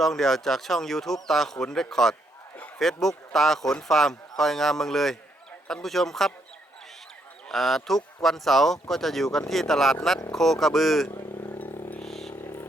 รองเดี่ยวจากช่อง YouTube ตาขนเรคคอร์ด Facebook ตาขนฟาร์มคอยงามเมืองเลย ท่านผู้ชมครับ ทุกวันเสาร์ก็จะอยู่กันที่ตลาดนัดโคกระบือ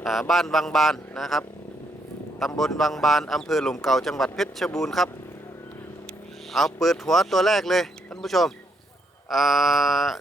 อบ้านวังบานนะครับตำบลวังบานอำเภอหลุมเก่าจังหวัดเพชรบูรณ์ครับ เอาเปิดหัวตัวแรกเลยท่านผู้ชม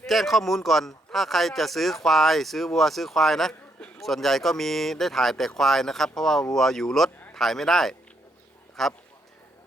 แจ้งข้อมูลก่อน ถ้าใครจะซื้อควาย ซื้อวัวซื้อควายนะ ส่วนใหญ่ก็มีได้ถ่ายแต่ควายนะครับ เพราะว่าวัวอยู่รถถ่ายไม่ได้ครับ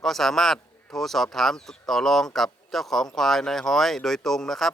ก็สามารถโทรสอบถามต่อรองกับเจ้าของควายนายห้อยโดยตรงนะครับ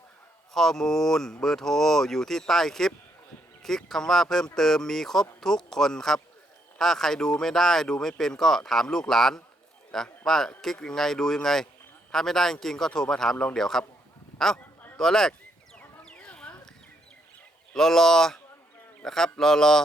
ข้อมูลเบอร์โทรอยู่ที่ใต้คลิป คลิกคำว่าเพิ่มเติมมีครบทุกคนครับ ถ้าใครดูไม่ได้ดูไม่เป็นก็ถามลูกหลานนะว่าคลิกยังไงดูยังไง ถ้าไม่ได้จริงก็โทรมาถามลองเดี๋ยวครับ เอาตัวแรกรอรอ นะครับรอรอ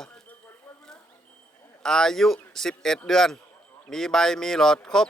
อายุ 11 เดือน มีใบมีหลอดครบ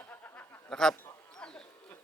นะครับ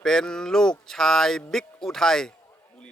เป็นลูกชายบิ๊กอุทัย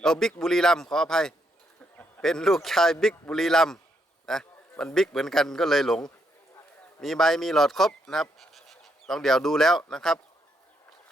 เออบิ๊กบุรีรัมขออภัย เป็นลูกชายบิ๊กบุรีรัมนะมันบิ๊กเหมือนกันก็เลยหลง มีใบมีหลอดครบนะครับต้องเดี๋ยวดูแล้วนะครับ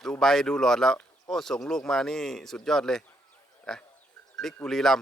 ดูใบดูหลอดแล้วโอ้ส่งลูกมานี่สุดยอดเลยนะบิ๊กบุรีรัม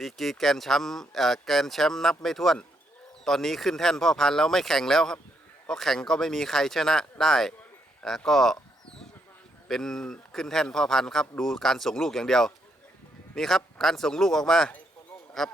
ดีกรีแกนแชมป์แกนแชมป์นับไม่ถ้วน ตอนนี้ขึ้นแท่นพ่อพันธุ์แล้วไม่แข่งแล้วครับ เพราะแข่งก็ไม่มีใครชนะได้นะก็เป็นขึ้นแท่นพ่อพันธุ์ครับดูการส่งลูกอย่างเดียว นี่ครับการส่งลูกออกมาครับ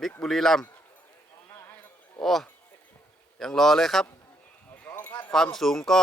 บิ๊กบุรีรัมโอ้ยังรอเลยครับ ความสูงก็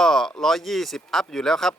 120 อัพอยู่แล้วครับ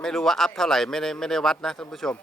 ไม่รู้ว่าอัพเท่าไหร่ไม่ได้ไม่ได้วัดนะท่านผู้ชม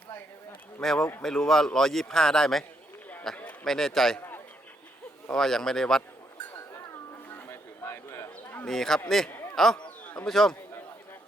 ไม่ว่าไม่รู้ว่า125ได้ไหมนะไม่แน่ใจ เพราะว่ายังไม่ได้วัด นี่ครับนี่ เอาท่านผู้ชม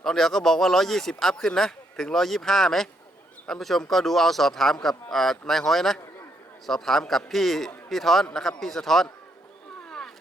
ลองเดี๋ยวก็บอกว่า120อัพขึ้นนะ ถึง125ไหมท่านผู้ชมก็ดูเอาสอบถามกับนายห้อยนะ สอบถามกับพี่พี่ท้อนนะครับ พี่สะท้อน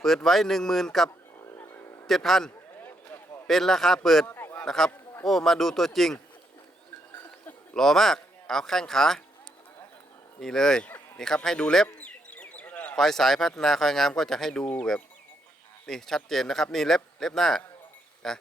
เปิดไว้10,000กับ7,000เป็นราคาเปิดนะครับ โอ้ มาดูตัวจริงหล่อมาก เอาแข้งขา นี่เลย นี่ครับให้ดูเล็บ ควายสายพัฒนาควายงามก็จะให้ดูแบบ นี่ชัดเจนนะครับ นี่เล็บเล็บหน้านะ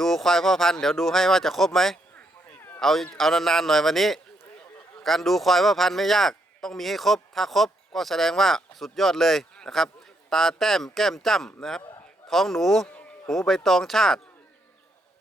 ดูควายพ่อพันธุ์เดี๋ยวดูให้ว่าจะครบไหม เอาเอานานๆหน่อยวันนี้ การดูควายพ่อพันธุ์ไม่ยาก ต้องมีให้ครบ ถ้าครบก็แสดงว่าสุดยอดเลยนะครับ ตาแต้มแก้มจ้ำนะครับ ท้องหนู หูใบตองชาติ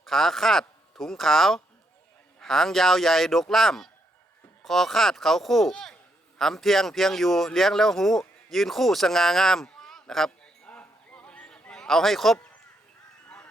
ขาคาด ถุงขาว หางยาวใหญ่ดกล่าม คอคาดเขาคู่หำเพียงเพียงอยู่เลี้ยงแล้วหูยืนคู่สง่างามนะครับ เอาให้ครบ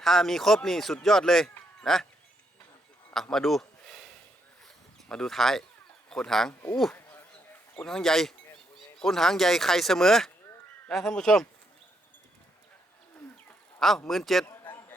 ถ้ามีครบนี่สุดยอดเลยนะเอามาดู มาดูท้ายขนหางอู้ขนหางใหญ่ขนหางใหญ่ไข่เสมอนะท่านผู้ชม เอาหมื่นเจ็ด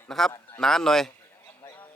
นะครับนานหน่อย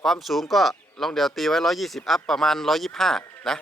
ความสูงก็ ลองเดี๋ยวตีไว้120อัพประมาณ125นะ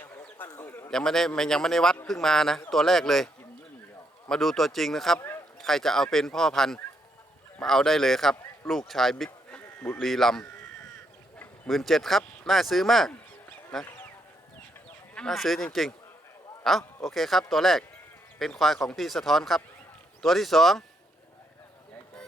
ยังไม่ได้ยังไม่ได้วัดเพิ่งมานะ ตัวแรกเลย มาดูตัวจริงนะครับ ใครจะเอาเป็นพ่อพันธุ์มาเอาได้เลยครับ ลูกชายบิ๊กบุรีลำหมื่นเจ็ดครับ น่าซื้อมากนะ น่าซื้อจริงๆ เอาโอเคครับ ตัวแรกเป็นควายของพี่สะท้อนครับ ตัวที่สอง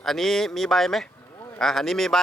อันนี้มีใบไหมอ่าอันนี้มีใบ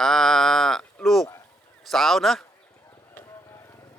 อ่าลูก สาวนะ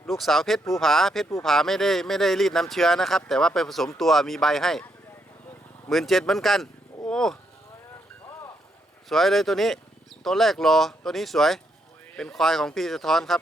ลูกสาวเพชรภูผา เพชรภูผาไม่ได้ไม่ได้รีดน้ำเชื้อนะครับ แต่ว่าไปผสมตัวมีใบให้หมื่นเจ็ดเหมือนกัน โอ้สวยเลยตัวนี้ ตัวแรกรอตัวนี้สวยเป็นควายของพี่สะท้อนครับ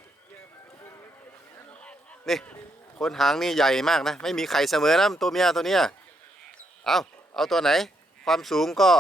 นี่คนหางนี่ใหญ่มากนะ ไม่มีไข่เสมอนะตัวเมียตัวเนี้ยเอาเอาตัวไหน ความสูงก็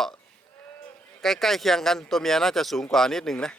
ใกล้ๆเคียงกันตัวเมียน่าจะสูงกว่านิดหนึ่งนะ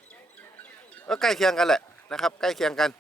ก็ใกล้เคียงกันแหละนะครับ ใกล้เคียงกัน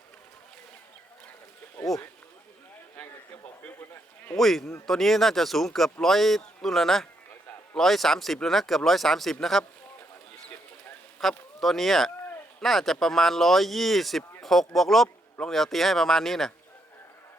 โอ้อุ้ยตัวนี้น่าจะสูงเกือบร้อยรุ่นแล้วนะร้อยสามสิบแล้วนะ เกือบร้อยสามสิบนะครับ ครับตัวนี้อะน่าจะประมาณร้อยยี่สิบหกบวกลบลองเดียวตีให้ประมาณนี้นะ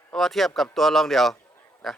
เพราะว่าเทียบกับตัวลองเดียวนะ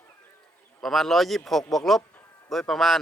ประมาณร้อยยี่สิบหกบวกลบโดยประมาณ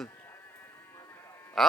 เอา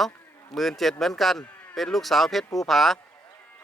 หมื่นเจ็ดเหมือนกันเป็นลูกสาวเพชรภูผา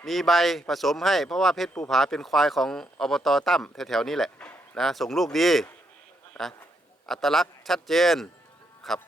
มีใบผสมให้ เพราะว่าเพชรภูผาเป็นควายของอบตตั้มแถวๆนี้แหละนะส่งลูกดีนะอัตลักษณ์ชัดเจนครับ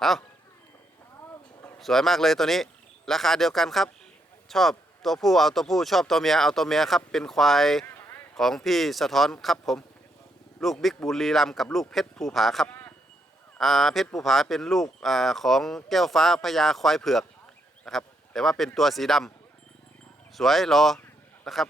เอาสวยมากเลยตัวนี้ ราคาเดียวกันครับ ชอบตัวผู้เอาตัวผู้ชอบตัวเมียเอาตัวเมียครับ เป็นควายของพี่สะท้อนครับผม ลูกบิ๊กบุรีรัมกับลูกเพชรภูผาครับอ่าเพชรภูผาเป็นลูกอ่าของแก้วฟ้าพญาควายเผือกนะครับ แต่ว่าเป็นตัวสีดำ สวยรอนะครับ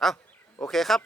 เอาโอเคครับ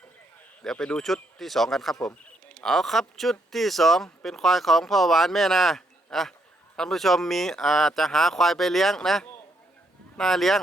เดี๋ยวไปดูชุดที่สองกันครับผมเอาครับชุดที่สองเป็นควายของพ่อหวานแม่นาอะท่านผู้ชมมีอาจะหาควายไปเลี้ยงนะน่าเลี้ยง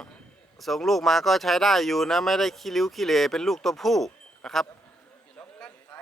ส่งลูกมาก็ใช้ได้อยู่นะไม่ได้ขี้ริ้วขี้เหร่เป็นลูกตัวผู้นะครับ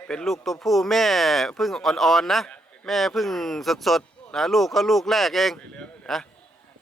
เป็นลูกตัวผู้แม่พึ่งอ่อนๆนะ แม่พึ่งสดๆนะลูกก็ลูกแรกเองนะ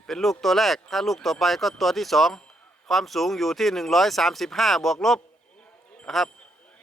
เป็นลูกตัวแรกถ้าลูกต่อไปก็ตัวที่สอง ความสูงอยู่ที่ 135 บวกลบนะครับ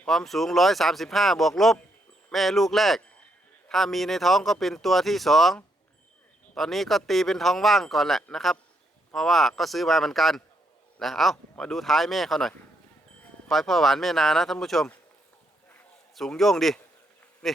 ความสูง 135 บวกลบ แม่ลูกแรก ถ้ามีในท้องก็เป็นตัวที่สองตอนนี้ก็ตีเป็นท้องว่างก่อนแหละนะครับ เพราะว่าก็ซื้อมาเหมือนกันนะเอามาดูท้ายแม่เขาหน่อยควายพ่อหวานแม่นานะท่านผู้ชม สูงโย่งดินี่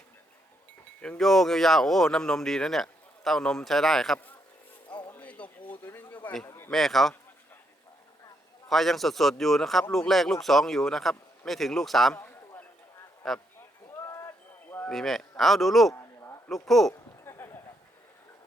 โยงโย่งยาวๆโอ้น้ำนมดีนะเนี่ยเต้านมใช้ได้ครับนี่แม่เขา ควายยังสดๆอยู่นะครับ ลูกแรกลูกสองอยู่นะครับ ไม่ถึงลูกสามครับนี่แม่เอาดูลูกลูกผู้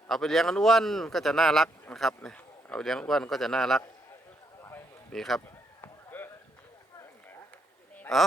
เอาไปเลี้ยงกันอ้วนก็จะน่ารักนะครับเนี่ยเอาไปเลี้ยงอ้วนก็จะน่ารักนี่ครับเอา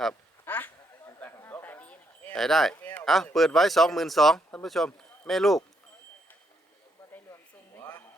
ครับใช้ได้เอาเปิดไว้สองหมื่นสองท่านผู้ชมแม่ลูก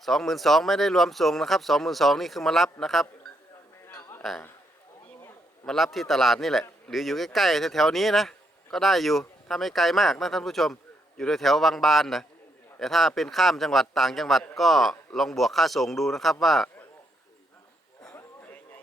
สองหมื่นสองไม่ได้รวมส่งนะครับสองหมื่นสองนี่คือมารับนะครับอ่ามารับที่ตลาดนี่แหละ หรืออยู่ใกล้ๆแถวๆนี้นะ ก็ได้อยู่ถ้าไม่ไกลมากนะท่านผู้ชม อยู่แถววังบานนะแต่ถ้าเป็นข้ามจังหวัดต่างจังหวัดก็ลองบวกค่าส่งดูนะครับว่า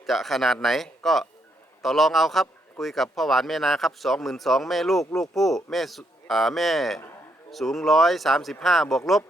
จะขนาดไหนก็ต่อรองเอาครับ คุยกับพ่อหวานแม่นาครับสองหมื่นสองแม่ลูกลูกผู้แม่แม่สูงร้อยสามสิบห้าบวกลบ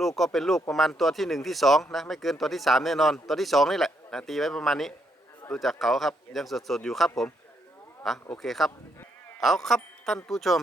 ลูกก็เป็นลูกประมาณตัวที่ 1 ที่2นะไม่เกินตัวที่ 3 แน่นอน ตัวที่ 2 นี่แหละนะตีไว้ประมาณนี้ดูจากเขาครับยังสดๆอยู่ครับผมอะโอเคครับ เอาครับท่านผู้ชม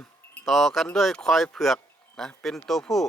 ต่อกันด้วยควายเผือกนะเป็นตัวผู้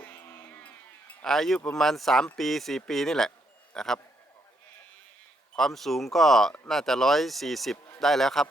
อายุประมาณ 3 ปี 4 ปีนี่แหละนะครับ ความสูงก็น่าจะ 140 ได้แล้วครับ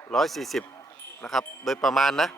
140 นะครับ โดยประมาณนะ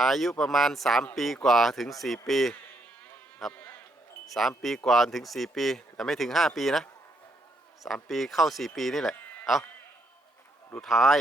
อายุประมาณ 3 ปีกว่าถึง 4 ปีครับ3ปีกว่าถึง 4 ปี แต่ไม่ถึง 5 ปีนะ 3 ปีเข้า 4 ปีนี่แหละ เอาดูท้าย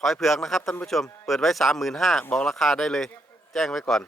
ควายเผือกนะครับท่านผู้ชม เปิดไว้ 35,000บอกราคาได้เลย แจ้งไว้ก่อน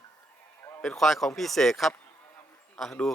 เป็นควายของพี่เสกครับ อะดู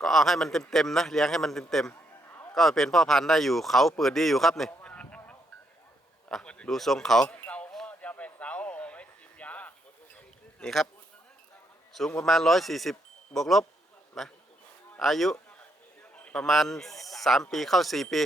ก็เอาให้มันเต็มๆนะ เลี้ยงให้มันเต็มๆ ก็เป็นพ่อพันธุ์ได้อยู่เขาเปิดดีอยู่ครับนี่ อะดูทรงเขา นี่ครับ สูงประมาณ 140 บวกลบนะ อายุประมาณ 3 ปีเข้า 4 ปี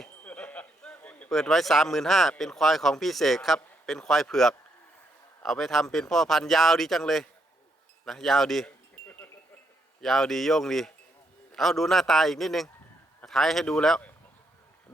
เปิดไว้ 35,000เป็นควายของพี่เสกครับ เป็นควายเผือก เอาไปทำเป็นพ่อพันธุ์ยาวดีจังเลยนะยาวดี ยาวดีโย่งดี เอาดูหน้าตาอีกนิดนึงท้ายให้ดูแล้ว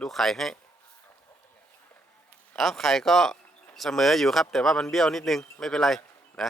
ดูไข่ให้ เอาไข่ก็เสมออยู่ครับ แต่ว่ามันเบี้ยวนิดนึงไม่เป็นไรนะ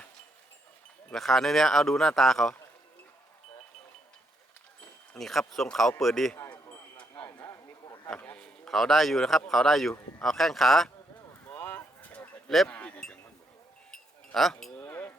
ราคาเนี้ยเอาดูหน้าตาเขา นี่ครับทรงเขาเปิดดีเขาได้อยู่นะครับ เขาได้อยู่ เอาแข้งขา เล็บอะ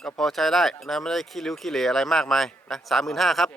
ก็พอใช้ได้นะไม่ได้ขี้ริ้วขี้เหร่อะไรมากมายนะสามหมื่นห้าครับ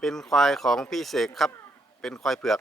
เป็นควายของพี่เสกครับ เป็นควายเผือก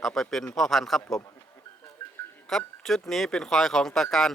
เอาไปเป็นพ่อพันธุ์ครับผม ชุดนี้เป็นควายของตาการ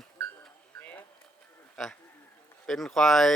เป็นควาย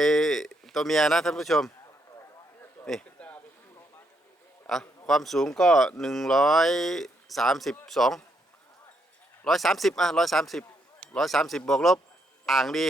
ตัวเมียนะท่านผู้ชม นี่อะความสูงก็หนึ่งร้อยสามสิบสองร้อยสามสิบอะร้อยสามสิบร้อยสามสิบบวกลบอ่างดี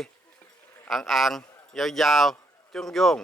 อ่างอ่างยาวยาวๆจ้งโยง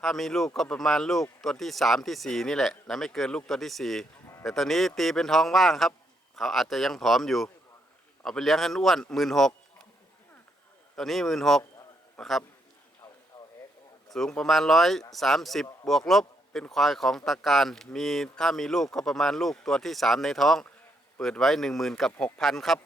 ถ้ามีลูกก็ประมาณลูกตัวที่สามที่สี่นี่แหละนะไม่เกินลูกตัวที่สี่แต่ตอนนี้ตีเป็นท้องว่างครับ เขาอาจจะยังผอมอยู่ เอาไปเลี้ยงให้อ้วนหมื่นหกตอนนี้หมื่นหกนะครับ สูงประมาณร้อยสามสิบบวกลบเป็นควายของตาการมีถ้ามีลูกก็ประมาณลูกตัวที่3ในท้อง เปิดไว้10,000กับ6,000ครับ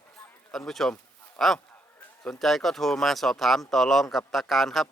ท่านผู้ชม เอ้าสนใจก็โทรมาสอบถามต่อรองกับตาการครับ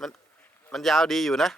มันมันยาวดีอยู่นะ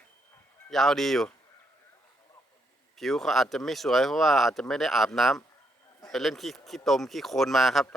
ยาวดีอยู่ ผิวเขาอาจจะไม่สวยเพราะว่าอาจจะไม่ได้อาบน้ำ ไปเล่นขี้ขี้ตมขี้โคลนมาครับไป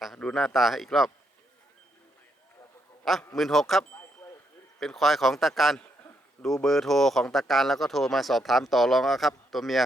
อะดูหน้าตาอีกรอบอะหมื่นหกครับ เป็นควายของตาการดูเบอร์โทรของตาการแล้วก็โทรมาสอบถามต่อรองเอาครับ ตัวเมีย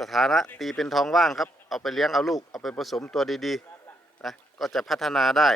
สถานะตีเป็นท้องว่างครับ เอาไปเลี้ยงเอาลูก เอาไปผสมตัวดีๆนะก็จะพัฒนาได้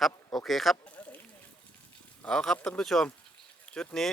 ครับโอเคครับ เอาครับท่านผู้ชม ชุดนี้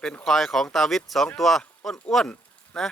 เป็นควายของตาวิทสองตัวอ้วนๆ นะ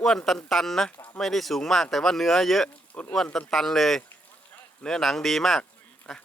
อ้วนๆตันๆนะไม่ได้สูงมากแต่ว่าเนื้อเยอะอ้วนๆตันๆเลย เนื้อหนังดีมากนะ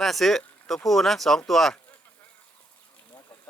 น่าซื้อตัวผู้นะสองตัว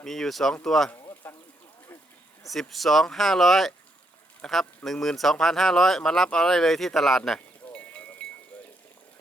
มีอยู่สองตัวสิบสองห้าร้อยนะครับหนึ่งหมื่นสองพันห้าร้อยมารับเอาได้เลยที่ตลาดน่ะ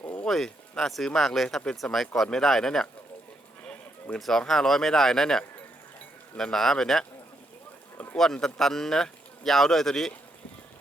โอ้ยน่าซื้อมากเลยถ้าเป็นสมัยก่อนไม่ได้นะเนี่ยหมื่นสองห้าร้อยไม่ได้นะเนี่ยหนาๆแบบเนี้ยอ้วนๆตันๆนะ ยาวด้วยตัวนี้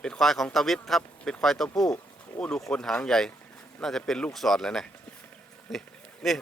เป็นควายของตาวิทครับ เป็นควายตัวผู้โอ้ดูคนหางใหญ่ น่าจะเป็นลูกสอดแล้วนะนี่นี่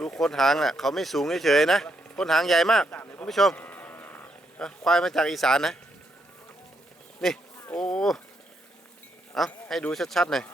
ดูคนหางอะเขาไม่สูงเฉยๆนะคนหางใหญ่มากคุณผู้ชมควายมาจากอีสานนะนี่โอ้เอาให้ดูชัดๆหน่อย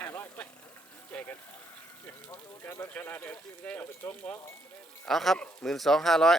เอาครับหมื่นสองห้าร้อย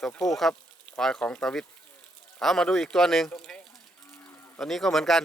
ตัวผู้ครับควายของตาวิท เอามาดูอีกตัวหนึ่งตัวนี้ก็เหมือนกัน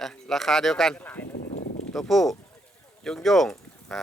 อะราคาเดียวกัน ตัวผู้โยงโยงๆอ่า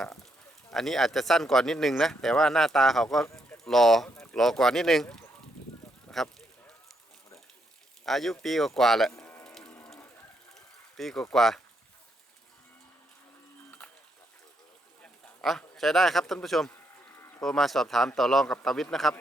อันนี้อาจจะสั้นกว่านิดนึงนะ แต่ว่าหน้าตาเขาก็รอรอกว่านิดนึงนะครับ อายุปีกว่าแหละปีกว่าอะใช้ได้ครับท่านผู้ชมโทรมาสอบถามต่อรองกับตาวิทนะครับ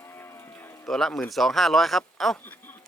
ตัวละ 12,500 ครับ เอ้า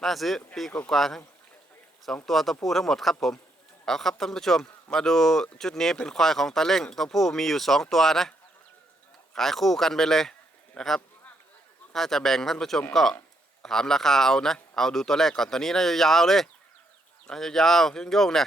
น่าซื้อปีกว่าๆทั้งสองตัวตัวผู้ทั้งหมดครับผม เอาครับท่านผู้ชม มาดูชุดนี้เป็นควายของตาเล่ง ตัวผู้มีอยู่ 2 ตัวนะ ขายคู่กันไปเลยนะครับ ถ้าจะแบ่งท่านผู้ชมก็ถามราคาเอานะ เอาดูตัวแรกก่อนตัวนี้น่าจะยาวเลย น่าจะยาวโยงๆเนี่ย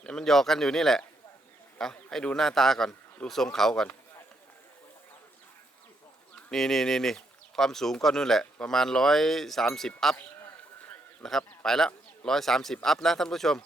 เนี่ยมันหยอกกันอยู่นี่แหละ เอาให้ดูหน้าตาก่อน ดูทรงเขาก่อน นี่นี่นี่นี่ ความสูงก็นู่นแหละประมาณร้อยสามสิบอัพนะครับ ไปแล้วร้อยสามสิบอัพนะท่านผู้ชม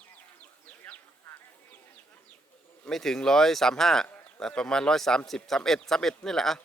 ไม่ถึงร้อยสามห้าแต่ประมาณร้อยสามสิบสามเอ็ดสามเอ็ดนี่แหละอะ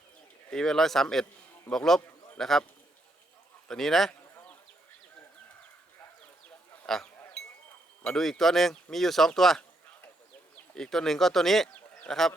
ตีไปร้อยสามเอ็ดบวกลบนะครับ ตัวนี้นะอะมาดูอีกตัวหนึ่งมีอยู่สองตัว อีกตัวหนึ่งก็ตัวนี้นะครับ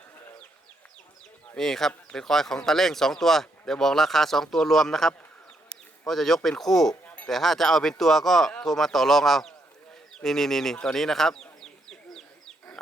นี่ครับเป็นควายของตาเล่งสองตัว เดี๋ยวบอกราคาสองตัวรวมนะครับเพราะจะยกเป็นคู่ แต่ถ้าจะเอาเป็นตัวก็โทรมาต่อรองเอา นี่นี่นี่นี่ตัวนี้นะครับ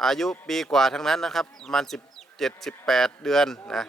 อายุปีกว่าทั้งนั้นนะครับประมาณ17 18 เดือนนะ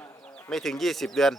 ไม่ถึง 20 เดือน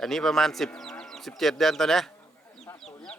อันนี้ประมาณ 10 17 เดือนตัวนี้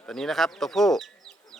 ตัวนี้นะครับตัวผู้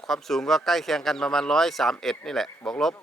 ความสูงก็ใกล้เคียงกันประมาณ 131 นี่แหละ บวกลบ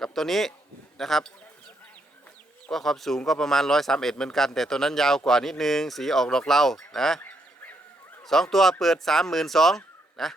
กับตัวนี้นะครับ ก็ความสูงก็ประมาณ 131 เหมือนกัน แต่ตัวนั้นยาวกว่านิดนึง สีออกดอกเหลานะสองตัวเปิด 32,000นะ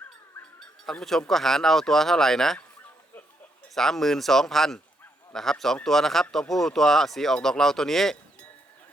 ท่านผู้ชมก็หารเอาตัวเท่าไหร่นะ 32,000นะครับสองตัวนะครับ ตัวผู้ตัวสีออกดอกเหลาตัวนี้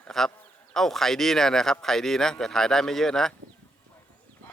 นะครับ เอ้าไข่ดีนะนะครับ ไข่ดีนะ แต่ถ่ายได้ไม่เยอะนะ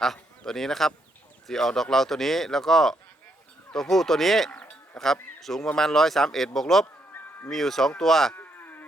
อะตัวนี้นะครับ สีออกดอกเหลาตัวนี้แล้วก็ตัวผู้ตัวนี้นะครับ สูงประมาณ 131บวกลบมีอยู่ 2 ตัว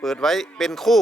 เปิดไว้เป็นคู่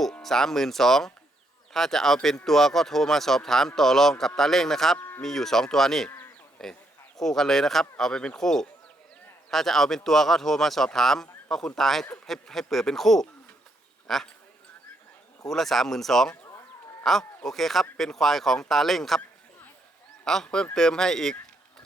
32,000ถ้าจะเอาเป็นตัวก็โทรมาสอบถามต่อรองกับตาเล่งนะครับ มีอยู่ 2 ตัวนี่คู่กันเลยนะครับ เอาไปเป็นคู่ ถ้าจะเอาเป็นตัวก็โทรมาสอบถามเพราะคุณตาให้ให้ให้เปิดเป็นคู่อะคู่ละ32,000เอาโอเคครับเป็นควายของตาเล่งครับเอาเพิ่มเติมให้อีก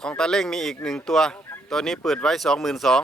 ของตาเล่งมีอีกหนึ่งตัว ตัวนี้เปิดไว้สองหมื่นสอง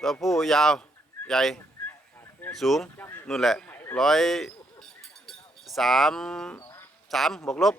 ตัวผู้ยาวใหญ่ สูงนู่นแหละร้อยสามสามบวกลบ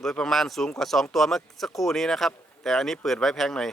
โดยประมาณสูงกว่าสองตัวเมื่อสักครู่นี้นะครับ แต่อันนี้เปิดไว้แพงหน่อย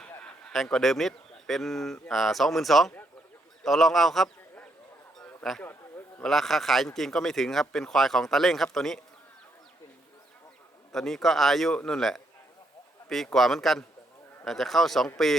แพงกว่าเดิมนิดเป็นอ่าสองหมื่นสองต่อรองเอาครับนะเวลาค้าขายจริงๆก็ไม่ถึงครับเป็นควายของตาเล่งครับตัวนี้ ตอนนี้ก็อายุนู่นแหละ ปีกว่าเหมือนกัน อาจจะเข้า 2 ปี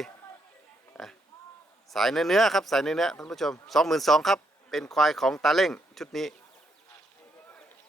สายเนื้อครับสายเนื้อท่านผู้ชม 22,000ครับ เป็นควายของตาเล่งชุดนี้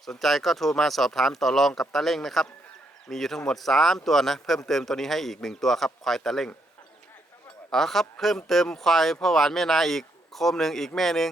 สนใจก็โทรมาสอบถามต่อรองกับตาเล่งนะครับ มีอยู่ทั้งหมด 3 ตัวนะ เพิ่มเติมตัวนี้ให้อีก 1 ตัวครับ ควายตาเล่งอ๋อครับเพิ่มเติมควายพ่อหวานแม่นาอีกโคมหนึ่งอีกแม่หนึ่ง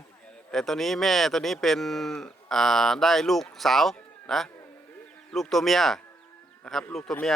แต่ตัวนี้แม่ตัวนี้เป็นอ่าได้ลูกสาวนะลูกตัวเมียนะครับลูกตัวเมีย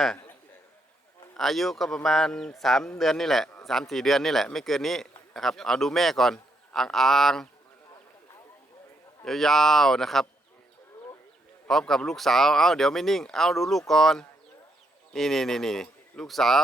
อายุก็ประมาณ 3 เดือนนี่แหละ3 4 เดือนนี่แหละ ไม่เกินนี้ นะครับ เอาดูแม่ก่อนอ่างๆยาวๆนะครับ พร้อมกับลูกสาว เอาเดี๋ยวไม่นิ่ง เอาดูลูกก่อน นี่นี่นี่นี่ลูกสาว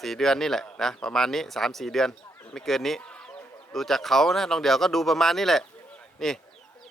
สี่เดือนนี่แหละนะประมาณนี้สามสี่เดือนไม่เกินนี้ ดูจากเขานะน้องเดี๋ยวก็ดูประมาณนี้แหละ นี่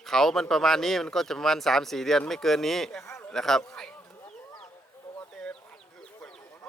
เขามันประมาณนี้มันก็จะประมาณสามสี่เดือนไม่เกินนี้นะครับ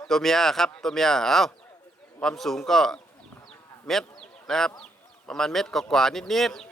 ตัวเมียครับตัวเมียเอา ความสูงก็เม็ดนะครับ ประมาณเม็ดกว่าๆนิดๆ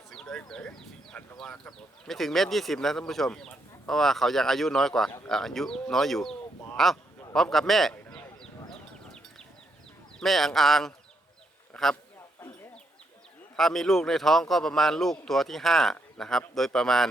ไม่ถึงเมตรยี่สิบนะท่านผู้ชม เพราะว่าเขายังอายุน้อยกว่าอ่าอายุน้อยอยู่เอาพร้อมกับแม่ แม่อ่างๆนะครับ ถ้ามีลูกในท้องก็ประมาณลูกตัวที่ห้านะครับ โดยประมาณ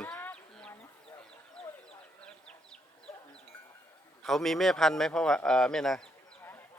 เขามีแม่พันธุ์ไหมเพราะว่าเออแม่นะ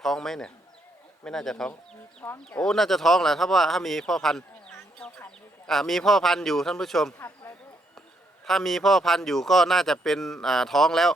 ท้องไหมเนี่ย ไม่น่าจะท้อง มีท้องจะโอ้น่าจะท้องแหละถ้าว่าถ้ามีพ่อพันธุ์เออมีพ่อพันธุ์ด้วยจ้ะอ่ามีพ่อพันธุ์อยู่ท่านผู้ชมทับแล้วด้วยถ้ามีพ่อพันธุ์อยู่ก็น่าจะเป็นอ่าท้องแล้ว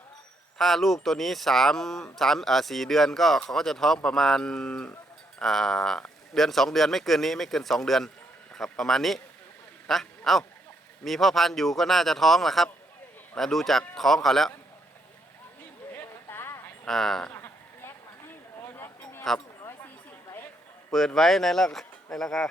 ถ้าลูกตัวนี้สามสามอ่าสี่เดือนก็เขาก็จะท้องประมาณอ่าเดือนสองเดือนไม่เกินนี้ไม่เกินสองเดือนนะครับประมาณนี้นะเอ้ามีพ่อพันธุ์อยู่ก็น่าจะท้องแหละครับนะดูจากท้องเขาแล้วตาอ่า แยกมาให้เลยแยกคะแนนครับร้อยสี่สิบไว้ เปิดไว้ในราคาในราคา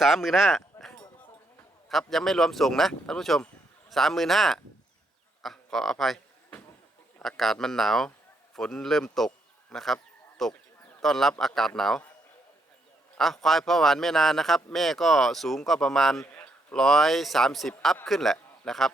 สามหมื่นห้าครับยังไม่รวมส่งนะท่านผู้ชมสามหมื่นห้าขออภัย อากาศมันหนาว ฝนเริ่มตกนะครับ ตกต้อนรับอากาศหนาวอะควายพ่อหวานแม่นานนะครับ แม่ก็สูงก็ประมาณ 130 อัพขึ้นแหละนะครับ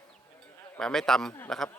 มาไม่ต่ำนะครับ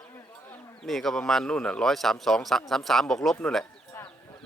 นี่ก็ประมาณนู่นน่ะร้อยสามสองสามสามบวกลบนู่นแหละ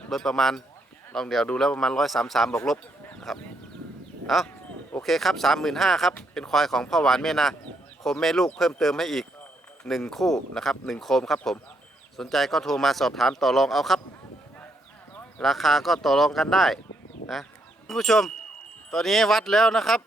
โดยประมาณ ลองเดี๋ยวดูแล้วประมาณร้อยสามสามบวกลบนะครับเอาโอเคครับสามหมื่นห้าครับ เป็นควายของพ่อหวานแม่นาโคมแม่ลูกเพิ่มเติมให้อีกหนึ่งคู่นะครับหนึ่งโคมครับผม สนใจก็โทรมาสอบถามต่อรองเอาครับ ราคาก็ต่อรองกันได้นะผู้ชม ตอนนี้วัดแล้วนะครับ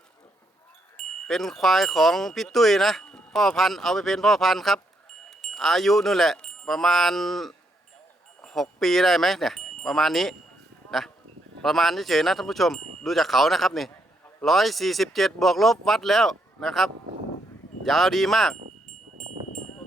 เป็นควายของพี่ตุ้ยนะ พ่อพันธุ์เอาไปเป็นพ่อพันธุ์ครับ อายุนู่นแหละประมาณ 6 ปีได้ไหมเนี่ย ประมาณนี้ ประมาณนี้เฉยนะท่านผู้ชมดูจากเขานะครับนี่ร้อยสี่สิบเจ็ดบวกลบวัดแล้วนะครับ ยาวดีมาก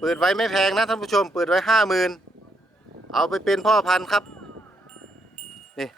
เปิดไว้ไม่แพงนะท่านผู้ชม เปิดไว้ห้าหมื่นเอาไปเป็นพ่อพันธุ์ครับนี่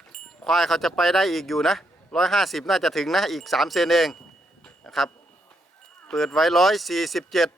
ควายเขาจะไปได้อีกอยู่นะร้อยห้าสิบน่าจะถึงนะอีกสามเซนเองนะครับเปิดไว้ร้อยสี่สิบเจ็ด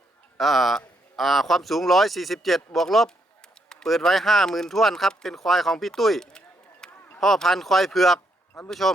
อ่าอ่าความสูงร้อยสี่สิบเจ็ดบวกลบเปิดไว้ห้าหมื่นท้วนครับเป็นควายของพี่ตุ้ย พ่อพันธุ์ควายเผือกท่านผู้ชม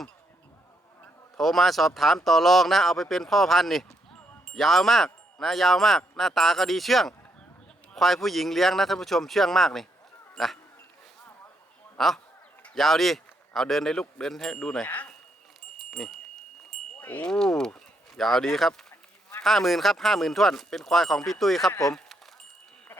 โทรมาสอบถามต่อรองนะ เอาไปเป็นพ่อพันธุ์นี่ ยาวมากนะยาวมาก หน้าตาก็ดีเชื่อง ควายผู้หญิงเลี้ยงนะท่านผู้ชมเชื่องมากนี่นะเอายาวดี เอาเดินได้ลูกเดินให้ดูหน่อยนี่โอ้ยาวดีครับห้าหมื่นครับห้าหมื่นท้วน เป็นควายของพี่ตุ้ยครับผม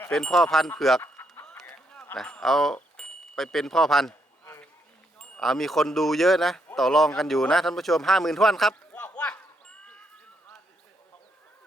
เป็นพ่อพันธุ์เผือกนะเอาไปเป็นพ่อพันธุ์ อ่ามีคนดูเยอะนะ ต่อรองกันอยู่นะท่านผู้ชมห้าหมื่นท่วนครับ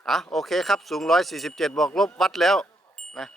อะโอเคครับสูงร้อยสี่สิบเจ็ดบวกลบวัดแล้วนะ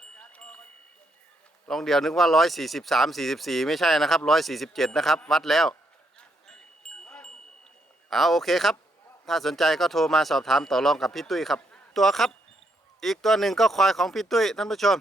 ลองเดียวนึกว่าร้อยสี่สิบสามสี่สิบสี่ไม่ใช่นะครับร้อยสี่สิบเจ็ดนะครับวัดแล้วอ่าโอเคครับ ถ้าสนใจก็โทรมาสอบถามต่อรองกับพี่ตุ้ยครับ ตัวครับ อีกตัวหนึ่งก็ควายของพี่ตุ้ยท่านผู้ชม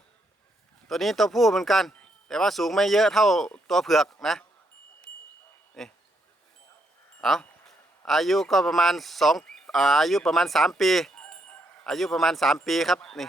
ตัวนี้ตัวผู้เหมือนกัน แต่ว่าสูงไม่เยอะเท่าตัวเผือกนะ เอาอายุก็ประมาณสองอายุประมาณสามปี อายุประมาณสามปีครับนี่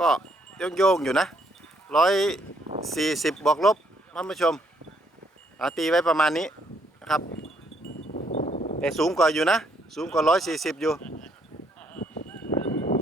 ก็โยงโยงอยู่นะร้อยสี่สิบบวกลบท่านผู้ชมตีไว้ประมาณนี้นะครับ แต่สูงกว่าอยู่นะ สูงกว่า140อยู่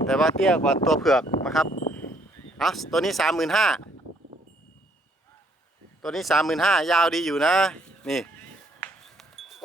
แต่ว่าเตี้ยกว่าตัวเผือกนะครับอาตัวนี้35,000ตัวนี้35,000ยาวดีอยู่นะ นี่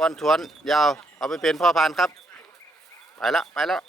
อ้วนทวนยาว เอาไปเป็นพ่อพันธุ์ครับ ไปแล้วไปแล้ว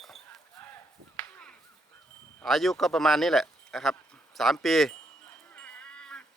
อายุก็ประมาณนี้แหละนะครับ3ปี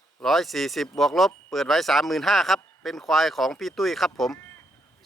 140บบวกลบ เปิดไว้35,000ครับ เป็นควายของพี่ตุ้ยครับผม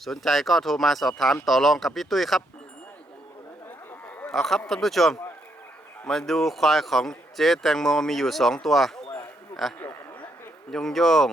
สนใจก็โทรมาสอบถามต่อรองกับพี่ตุ้ยครับ เอาครับท่านผู้ชม มาดูควายของเจ๊แตงโมมีอยู่2ตัวอะยงโยง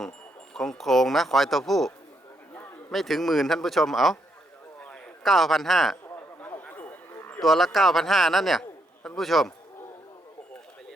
โคงโคงๆนะควายตัวผู้ ไม่ถึงหมื่นท่านผู้ชมเอา9,500ตัวละ9,500นั่นเนี่ย ท่านผู้ชม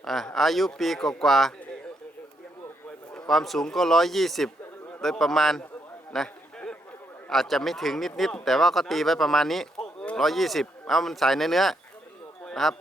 อะอายุปีกว่าความสูงก็120โดยประมาณนะอาจจะไม่ถึงนิดๆแต่ว่าก็ตีไว้ประมาณนี้120เอามันใส่เนื้อนะครับ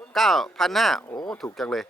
9,500โอ้ถูกจังเลย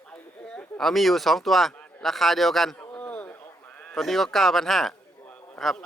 เอามีอยู่2ตัวราคาเดียวกัน ตัวนี้ก็9,500นะครับ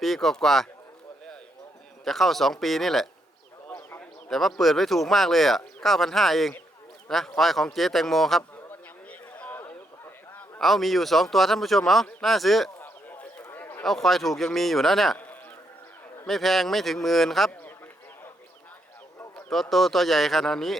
ปีกว่าๆจะเข้า 2 ปีนี่แหละ แต่ว่าเปิดไว้ถูกมากเลยอะ 9,500 เองนะควายของเจ๊แตงโมครับ เอามีอยู่ 2 ตัวท่านผู้ชมเอาน่าซื้อ เอาควายถูกยังมีอยู่นะเนี่ย ไม่แพงไม่ถึงหมื่นครับ ตัวโตตัวใหญ่ขนาดนี้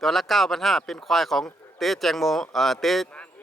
ตัวละ 9,500 เป็นควายของเต้แตงโมเอ่อเต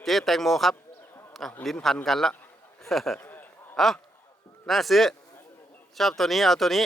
เจ๊แตงโมครับลิ้นพันกันละ เอาน่าซื้อ ชอบตัวนี้เอาตัวนี้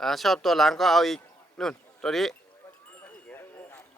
อ่าชอบตัวหลังก็เอาอีกนู่นตัวนี้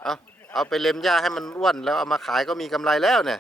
เอาเอาไปเล็มหญ้าให้มันอ้วนแล้วเอามาขายก็มีกำไรแล้วเนี่ย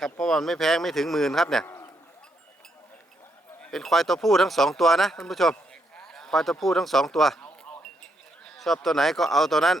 ครับเพราะว่ามันไม่แพงไม่ถึงหมื่นครับเนี่ย เป็นควายตัวผู้ทั้งสองตัวนะท่านผู้ชม ควายตัวผู้ทั้งสองตัว ชอบตัวไหนก็เอาตัวนั้น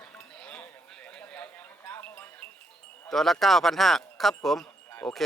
ตัวละ9,500ครับผม โอเค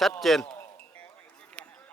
ชัดเจน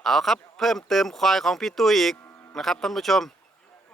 เอาครับเพิ่มเติมควายของพี่ตุ้ยอีกนะครับท่านผู้ชม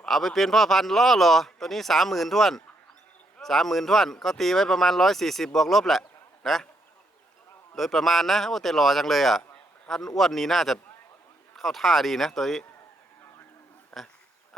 เอาไปเป็นพ่อพันธุ์ล่อหรอตัวนี้30,000ท้วน30,000ท้วนก็ตีไว้ประมาณ140บบวกลบแหละนะโดยประมาณนะโอ้แต่หล่อจังเลยอะท่านอ้วนนี่น่าจะเข้าท่าดีนะตัวนี้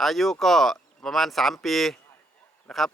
อายุก็ประมาณ 3 ปีนะครับ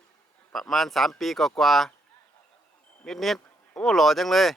ประมาณ 3 ปีกว่าๆนิดๆโอ้หล่อจังเลย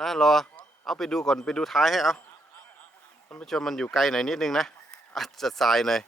นะรอ เอาไปดูก่อนไปดูท้ายให้เอาท่านผู้ชมมันอยู่ไกลหน่อยนิดนึงนะอาจจะสายหน่อย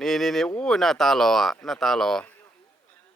นี่นี่นี่อู้หน้าตาหล่อหน้าตาหล่อ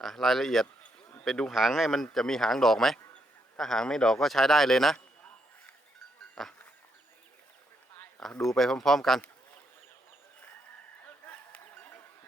อะรายละเอียดไปดูหางให้มันจะมีหางดอกไหม ถ้าหางไม่ดอกก็ใช้ได้เลยนะอะอะดูไปพร้อม ๆกัน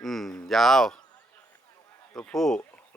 อืม ยาว ตัวผู้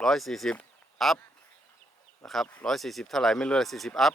ร้อยสี่สิบอัพ นะครับร้อยสี่สิบเท่าไหร่ไม่รู้สี่สิบอัพ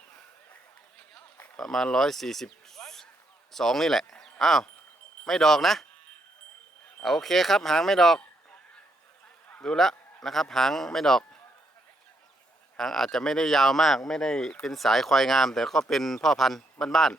ประมาณร้อยสี่สิบสองนี่แหละ อ้าว ไม่ดอกนะเอาโอเคครับหางไม่ดอก ดูแล้วนะครับ หางไม่ดอก หางอาจจะไม่ได้ยาวมาก ไม่ได้เป็นสายควายงาม แต่ก็เป็นพ่อพันธุ์บ้าน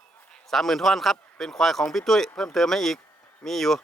ๆสามหมื่นท่อนครับ เป็นควายของพี่ตุ้ย เพิ่มเติมให้อีก มีอยู่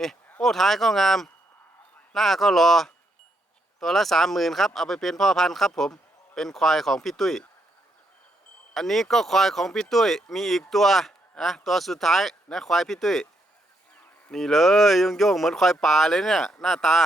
นี่ โอ้ท้ายก็งาม หน้าก็รอ ตัวละสามหมื่นครับ เอาไปเป็นพ่อพันธุ์ครับผม เป็นควายของพี่ตุ้ย อันนี้ก็ควายของพี่ตุ้ย มีอีกตัวนะตัวสุดท้ายนะควายพี่ตุ้ย นี่เลยโยงๆเหมือนควายป่าเลยเนี่ย หน้าตา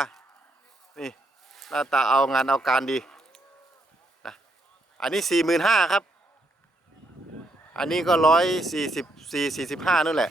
นี่หน้าตาเอางานเอาการดีนะอันนี้สี่หมื่นห้าครับ อันนี้ก็ร้อยสี่สิบสี่สี่สิบห้านั่นแหละ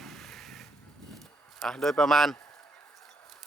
อะ โดยประมาณ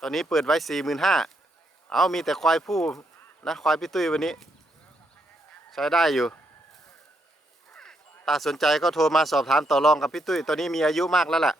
ตอนนี้เปิดไว้สี่หมื่นห้า เอามีแต่ควายผู้นะควายพี่ตุ้ยวันนี้ ใช้ได้อยู่ถ้าสนใจก็โทรมาสอบถามต่อรองกับพี่ตุ้ยตัวนี้มีอายุมากแล้วแหละ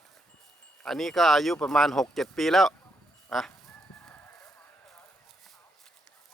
อันนี้ก็อายุประมาณ 6-7 ปีแล้วอะ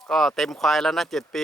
ก็เต็มควายแล้วนะ7ปี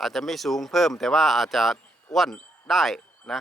อาจจะไม่สูงเพิ่มแต่ว่าอาจจะอ้วนได้นะ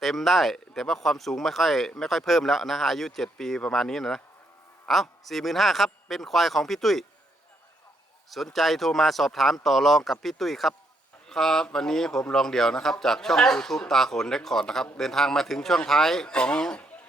เต็มได้แต่ว่าความสูงไม่ค่อยไม่ค่อยเพิ่มแล้วนะอายุ 7 ปีประมาณนี้นะ เอาสี่หมื่นห้าครับ เป็นควายของพี่ตุ้ย สนใจโทรมาสอบถามต่อรองกับพี่ตุ้ยครับ ครับวันนี้ผมลองเดี่ยวนะครับ จากช่อง YouTube ตาโขนเรคคอร์ดนะครับ เดินทางมาถึงช่วงท้ายของ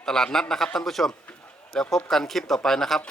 ตลาดนัดนะครับท่านผู้ชม แล้วพบกันคลิปต่อไปนะครับ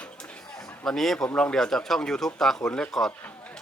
วันนี้ผมลองเดี่ยวจากช่อง YouTube ตาโขนเรคคอร์ด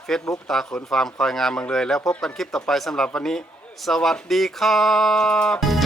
เฟ Facebook ตาขนฟาร์มควายงามเมืองเลย แล้วพบกันคลิปต่อไปสำหรับวันนี้ สวัสดีครับ